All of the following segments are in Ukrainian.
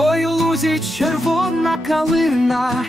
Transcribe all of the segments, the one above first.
Ой, у лузі червона калина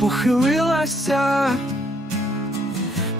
похилилася.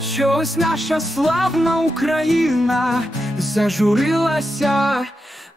Щось наша славна Україна зажурилася,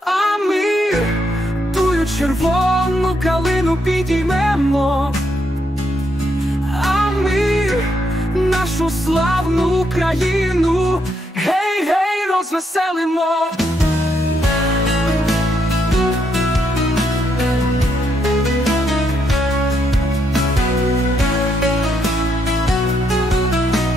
а ми тую червону калину підіймемо, а ми нашу славну Україну, гей, гей, розвеселимо.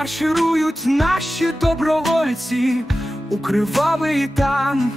Марширують наші добровольці у кривавий там,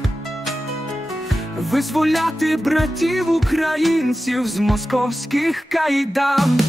визволяти братів українців з московських кайдан,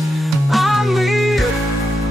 а ми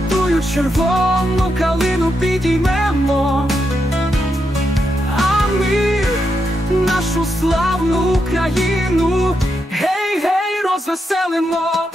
тую червону калину підіймемо, а ми нашу славну Україну, гей, гей, розвеселимо.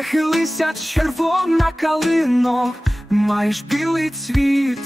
Не хилися, червона калино, маєш білий цвіт.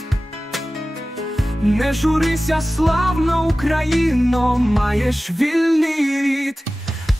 Не журися, славна Україно, маєш вільний рід.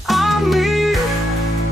А ми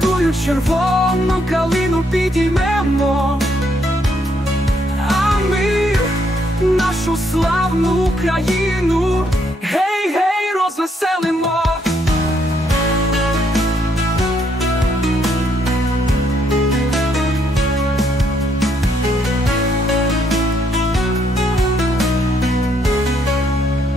тую червону калину підіймемо, а ми нашу славну Україну,